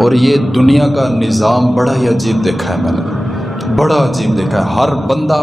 और ये दुनिया का निज़ाम बड़ा ही अजीब देखा है मैंने। बड़ा अजीब देखा है। हर बंदा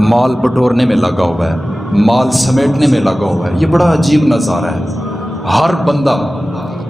माल बटोरने में लगा हुआ है, माल समेटने में लगा हुआ है। ये बड़ा अजीब नज़ारा है। हर बंदा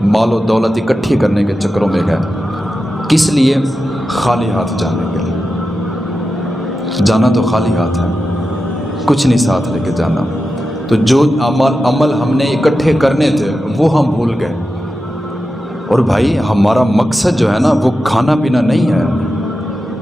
माल और दौलत इकट्ठी करने के चक्करों में गए किस लिए? खाली हाथ जाने के लिए। जाना तो खाली हाथ है। कुछ नहीं साथ लेके जाना। तो जो अमल अमल हमने इकट्ठे करने थे, वो हम भूल गए। और भाई, हमारा मकसद जो है ना, वो खाना पीना नहीं है।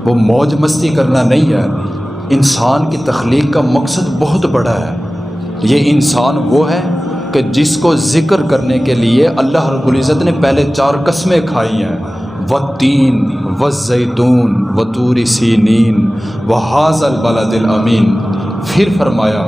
वो मौज मस्ती करना नहीं है। इंसान की तख्लीक का मकसद बहुत बड़ा है। ये इंसान वो है कि जिसको ज़िक्र करने के लिए अल्लाह रब्बुल ने पहले चार कस्में खाई हैं। व तीन, व जैतून, व तूरी सीनीन, व हाजल बलदिल अमीन। फिर फरमाया,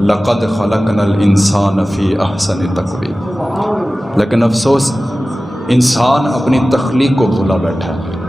लक़द खलकनल इंसान फ़ी अहसन तकवी लेकिन अफसोस इंसान अपनी तख्लीक को भूला बैठा है।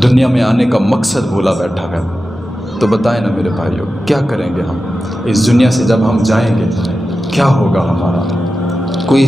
दुनिया में आने का मकसद भूला बैठा है। तो बताएँ ना मेरे भाइयों, क्या करेंगे हम? इस दुनिया से जब हम जाएँगे, क्या होगा हमारा? कोई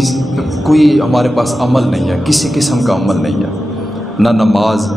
कोई हमारे पास अमल नहीं है, किसी किस्म का अमल नहीं है। ना नमाज़,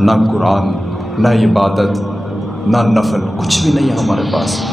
ना कुरान, ना इबादत, ना नफल, कुछ भी नहीं है हमारे पास।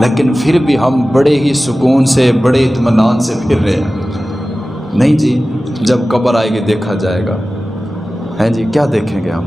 लेकिन फिर भी हम बड़े ही सुकून से, बड़े इतमान से फिर रहे हैं। नहीं जी, जब कब्र आएगी देखा जाएगा। हैं जी, क्या देखेंगे हम?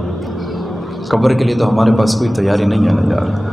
कब्र के लिए तो हमारे पास कोई तैयारी नहीं है ना यार।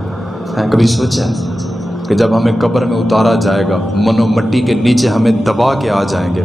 हैं, कभी सोचा? कि जब हमें कब्र में उतारा जाएगा मनो मट्टी के नीचे हमें दबा के आ जाएँगे,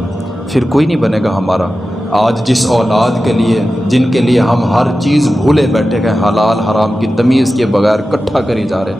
फिर कोई नहीं बनेगा हमारा। आज जिस औलाद के लिए, जिनके लिए हम हर चीज़ भूले बैठे गए हलाल हराम की तमीज़ के बगैर इकट्ठा करी जा रहे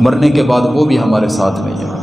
मरने के बाद वो भी हमारे साथ नहीं है।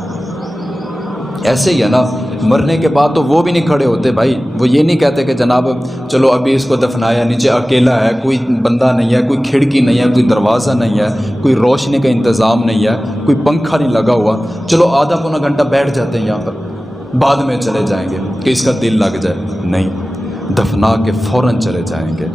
ऐसे ही है ना मरने के बाद तो वो भी नहीं खड़े होते भाई। वो ये नहीं कहते कि जनाब, चलो अभी इसको दफनाया, नीचे अकेला है, कोई बंदा नहीं है, कोई खिड़की नहीं है, कोई दरवाज़ा नहीं है, कोई रोशनी का इंतज़ाम नहीं है, कोई पंखा नहीं लगा हुआ। चलो आधा पौना घंटा बैठ जाते हैं यहाँ पर, बाद में चले जाएँगे कि इसका दिल लग जाए। नहीं, दफना के फ़ौर चले जाएँगे।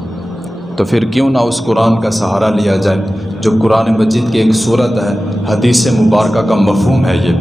तो फिर क्यों ना उस कुरान का सहारा लिया जाए, जो कुरान मजिद की एक सूरत है, हदीस मुबारक का मफहम है ये।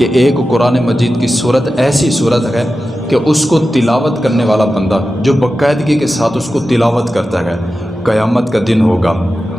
कि एक कुरान मजीद की सूरत ऐसी सूरत है कि उसको तिलावत करने वाला बंदा, जो बाकायदगी के साथ उसको तिलावत करता है, क़यामत का दिन होगा,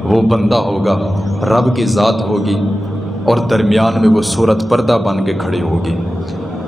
वो बंदा होगा, रब की ज़ात होगी और दरमियान में वो सूरत पर्दा बन के खड़ी होगी।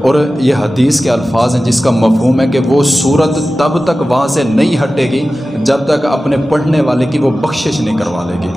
और ये हदीस के अल्फाज हैं जिसका मफहूम है कि वो सूरत तब तक वहाँ से नहीं हटेगी, जब तक अपने पढ़ने वाले की वो बख्शिश नहीं करवा लेगी,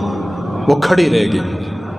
वो खड़ी रहेगी।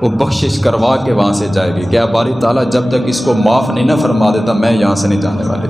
वो बख्शिश करवा के वहाँ से जाएगी। क्या बारी ताला जब तक इसको माफ़ नहीं ना फरमा देता, मैं यहाँ से नहीं जाने वाले।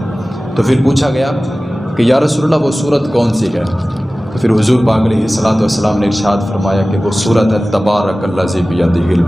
तो फिर पूछा गया कि, या रसुल्ला वो सूरत कौन सी है? तो फिर हजूर पाक सलाम ने इरशाद फरमाया कि, वो सूरत है तबारक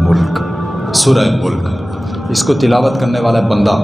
मुल्क, सूरह मुल्क। इसको तिलावत करने वाला बंदा,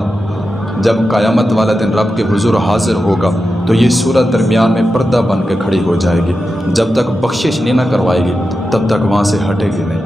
जब क़यामत वाला दिन रब के हुजूर हाजिर होगा तो ये सूरत दरमियान में पर्दा बन के खड़ी हो जाएगी। जब तक बख्शिश नहीं ना करवाएगी, तब तक वहाँ से हटेगी नहीं।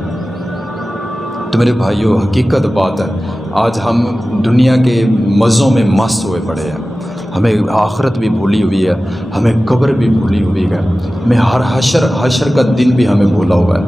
तो मेरे भाइयों, हकीकत बात है। आज हम दुनिया के मज़ों में मस्त हुए पड़े हैं। हमें आखरत भी भूली हुई है, हमें कब्र भी भूली हुई है। हमें हर हशर हशर का दिन भी हमें भूला हुआ है।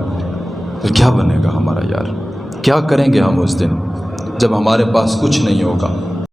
तो क्या बनेगा हमारा यार? क्या करेंगे हम उस दिन जब हमारे पास कुछ नहीं होगा?